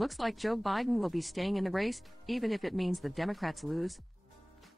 Looks like Joe Biden will be staying in the race, even if it means the Democrats lose.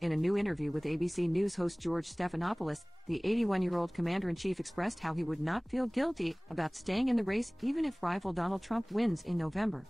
In a new interview with ABC News host George Stephanopoulos, the 81 year old commander in chief expressed how he would not feel guilty about staying in the race even if rival Donald Trump wins in November.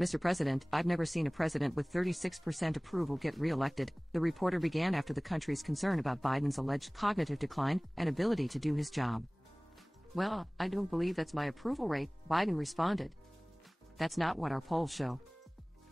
Mr. President, I've never seen a president with 36% approval get reelected, the reporter began after the country's concern about Biden's alleged cognitive decline and ability to do his job. Well, I don't believe that's my approval rate, Biden responded. That's not what our polls show.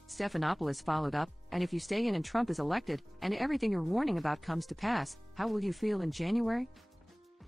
Stephanopoulos followed up, and if you stay in and Trump is elected, and everything you're warning about comes to pass, how will you feel in January?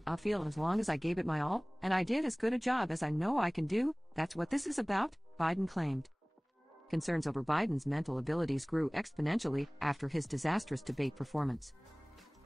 I'll feel as long as I gave it my all, and I did as good a job as I know I can do, that's what this is about, Biden claimed. Concerns over Biden's mental abilities grew exponentially after his disastrous debate performance.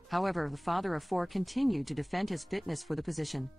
However, the father of four continued to defend his fitness for the position.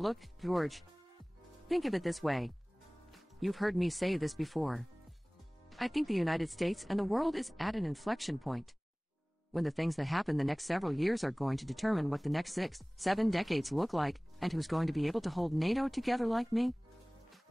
Look, George. Think of it this way You've heard me say this before. I think the United States and the world is at an inflection point. When the things that happen the next several years are going to determine what the next six, seven decades look like, and who's going to be able to hold NATO together like me?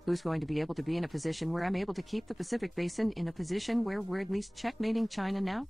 Who's going to be able to be in a position where I'm able to keep the Pacific Basin in a position where we're at least checkmating China now?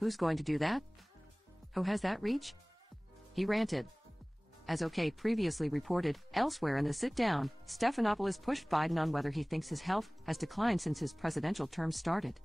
Who's going to do that? Who has that reach? He ranted. As OK previously reported, elsewhere in the sit down, Stephanopoulos pushed Biden on whether he thinks his health has declined since his presidential term started.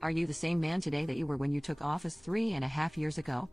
Are you the same man today that you were when you took office three and a half years ago?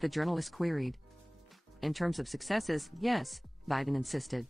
The journalist queried. In terms of successes, yes, Biden insisted.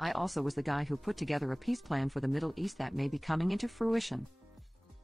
I also was the guy who put together a peace plan for the Middle East that may be coming into fruition.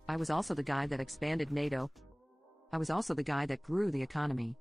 I was also the guy that expanded NATO. I was also the guy that grew the economy.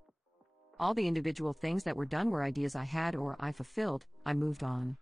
All the individual things that were done were ideas I had or I fulfilled, I moved on.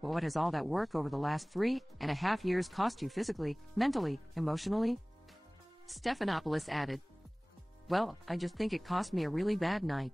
But what has all that work over the last three and a half years cost you physically, mentally, emotionally? Stephanopoulos added. Well, I just think it cost me a really bad night.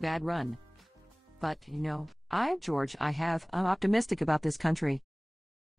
Bad run. But, you know, I, George, I have, I'm optimistic about this country.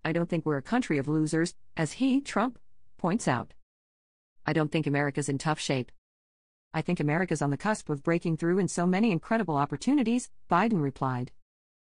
I don't think we're a country of losers, as he, Trump, points out. I don't think America's in tough shape. I think America's on the cusp of breaking through in so many incredible opportunities, Biden replied.